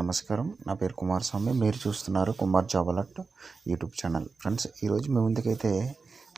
నమస్కారం. నా పేరు కుమారస్వామి. మీరు చూస్తున్నారు Kumar job alert YouTube channel. Friends ఈరోజు మీ ముందుకైతే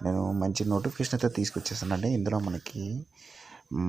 నేను మంచి నోటిఫికేషన్ అయితే తీసుకొచ్చేసానండి. ఇందులో మనకి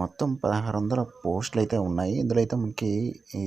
మొత్తం పదహారు వందల పోస్టులు అయితే ఉన్నాయి. ఇందులో అయితే మనకి ఈ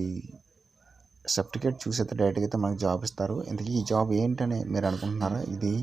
సర్టిఫికేట్ చూసి అయితే డైరెక్ట్గా అయితే మనకి జాబ్ ఇస్తారు. ఇంతకీ ఈ జాబ్ ఏంటని మీరు అనుకుంటున్నారా? ఇది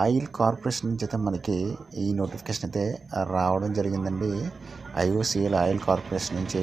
ఆయిల్ కార్పొరేషన్ నుంచి అయితే మనకి ఈ నోటిఫికేషన్ అయితే రావడం జరిగిందండి. ఐఓసీఎల్ ఆయిల్ కార్పొరేషన్ నుంచి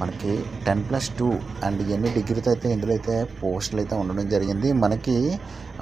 మనకి టెన్ ప్లస్ టూ అండ్ ఎన్ని డిగ్రీతో అయితే ఇందులో అయితే పోస్టులు అయితే ఉండడం జరిగింది. మనకి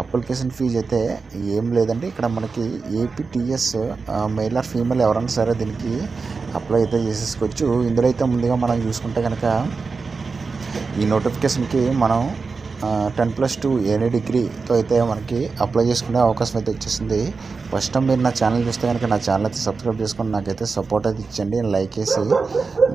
అప్లికేషన్ ఫీజు అయితే ఏం లేదండి. ఇక్కడ మనకి ఏపీటీఎస్ మెయిల్ ఆర్ ఫీమేల్ ఎవరైనా సరే దీనికి అప్లై అయితే చేసేసుకోవచ్చు. ఇందులో అయితే ముందుగా మనం చూసుకుంటే కనుక ఈ నోటిఫికేషన్కి మనం టెన్ ప్లస్ టూ ఎనీ డిగ్రీతో అయితే మనకి అప్లై చేసుకునే అవకాశం అయితే వచ్చేసింది. ఫస్ట్ టైం మీరు నా ఛానల్ చూస్తే కనుక నా ఛానల్ అయితే సబ్స్క్రైబ్ చేసుకుని నాకైతే సపోర్ట్ అయితే ఇచ్చండి లైక్ చేసి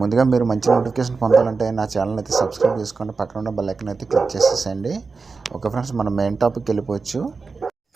ముందుగా మీరు మంచి నోటిఫికేషన్ పొందాలంటే నా ఛానల్ అయితే సబ్స్క్రైబ్ చేసుకోండి. పక్కన ఉన్న బెల్ ఐకన్ అయితే క్లిక్ చేసేసేయండి. ఓకే ఫ్రెండ్స్ మనం మెయిన్ టాపిక్ వెళ్ళిపోవచ్చు.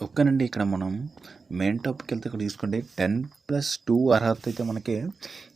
ఓకేనండి ఇక్కడ మనం మెయిన్ టాపిక్ వెళ్తే ఇక్కడ తీసుకోండి. టెన్ ప్లస్ టూ అర్హత అయితే మనకి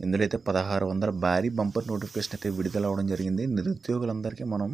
ఇందులో అయితే పదహారు వందల భారీ బంపర్ నోటిఫికేషన్ అయితే విడుదల అవ్వడం జరిగింది. నిరుద్యోగులందరికీ మనం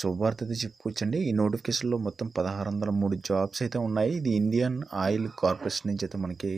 శుభవార్త అయితే చెప్పుకోవచ్చండి. ఈ నోటిఫికేషన్లో మొత్తం పదహారు వందల మూడు జాబ్స్ అయితే ఉన్నాయి. ఇది ఇండియన్ ఆయిల్ కార్పొరేషన్ నుంచి అయితే మనకి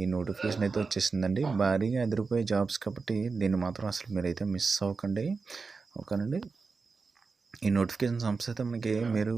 ఈ నోటిఫికేషన్ అయితే వచ్చేసిందండి. భారీగా ఎదిరిపోయే జాబ్స్ కాబట్టి దీన్ని మాత్రం అసలు మీరైతే మిస్ అవ్వకండి. ఓకేనండి? ఈ నోటిఫికేషన్ సంస్థ అయితే మనకి మీరు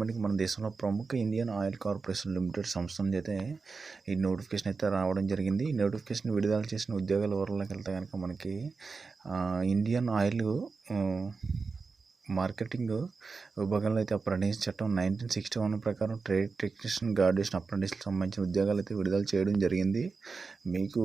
మనకి మన దేశంలో ప్రముఖ ఇండియన్ ఆయిల్ కార్పొరేషన్ లిమిటెడ్ సంస్థ నుంచి అయితే ఈ నోటిఫికేషన్ అయితే రావడం జరిగింది. ఈ నోటిఫికేషన్ విడుదల చేసిన ఉద్యోగాల వివరాలకు వెళ్తే కనుక మనకి ఇండియన్ ఆయిల్ మార్కెటింగ్ విభాగంలో అయితే అప్రెంటిస్ చట్టం నైన్టీన్ సిక్స్టీ వన్ ప్రకారం ట్రేడ్ టెక్నీషియన్ గార్డేషన్ అప్రెంటిస్కి సంబంధించిన ఉద్యోగాలు అయితే విడుదల చేయడం జరిగింది. మీకు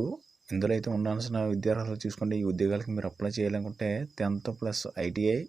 ఇందులో అయితే ఉండాల్సిన విద్యార్హతలు చూసుకుంటే ఈ ఉద్యోగాలకు మీరు అప్లై చేయాలనుకుంటే tenth plus ITI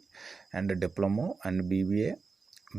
and diploma and BBA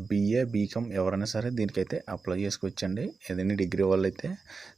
BA BCom ఎవరైనా సరే దీనికైతే అప్లై చేసుకోవచ్చండి. ఏదైనా డిగ్రీ వాళ్ళు అయితే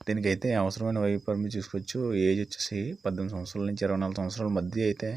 దీనికైతే అవసరమైన వై పరిమితి చూసుకోవచ్చు. ఏజ్ వచ్చేసి పద్దెనిమిది సంవత్సరాల నుంచి ఇరవై నాలుగు సంవత్సరాల మధ్య అయితే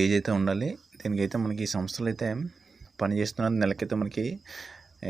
ఏజ్ అయితే ఉండాలి. దీనికైతే మనకి ఈ సంస్థలు అయితే పనిచేస్తున్న నెలకైతే మనకి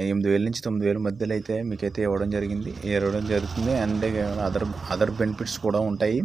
ఎనిమిది వేల నుంచి తొమ్మిది వేల మధ్యలో అయితే మీకైతే ఇవ్వడం జరిగింది. ఇవ్వడం జరుగుతుంది. అండ్ అదర్ అదర్ బెనిఫిట్స్ కూడా ఉంటాయి.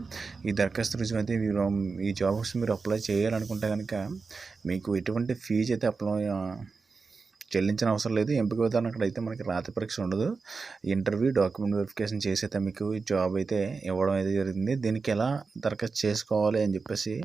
ఈ దరఖాస్తు రుజువు అయితే మీరు ఈ జాబ్స్ మీరు అప్లై చేయాలనుకుంటే కనుక మీకు ఎటువంటి ఫీజు అయితే అప్లై చెల్లించిన అవసరం లేదు. ఎంపిక విధానం అక్కడ అయితే మనకి రాతి పరీక్ష ఉండదు. ఇంటర్వ్యూ డాక్యుమెంట్ వెరిఫికేషన్ చేసి అయితే మీకు జాబ్ అయితే ఇవ్వడం అయితే జరిగింది. దీనికి ఎలా దరఖాస్తు చేసుకోవాలి అని చెప్పేసి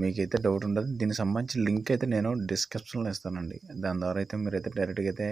మీకైతే డౌట్ ఉండదు. దీనికి సంబంధించిన లింక్ అయితే నేను డిస్క్రిప్షన్లో ఇస్తానండి. దాని ద్వారా అయితే మీరైతే డైరెక్ట్గా అయితే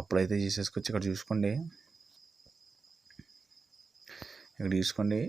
అప్లై అయితే చేసేసుకొచ్చి ఇక్కడ చూసుకోండి. ఇక్కడ చూసుకోండి.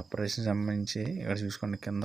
ఆపరేషన్ సంబంధించి ఇక్కడ చూసుకోండి కింద.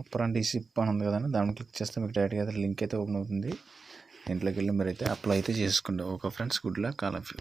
అప్రెంటిసిప్ అని ఉంది కదండి. దాన్ని క్లిక్ చేస్తే మీకు డైరెక్ట్గా అయితే లింక్ అయితే ఓపెన్ అవుతుంది. ఇంట్లోకి వెళ్ళి మీరైతే అప్లై అయితే చేసుకోండి. Okay friends. Good luck. All of you.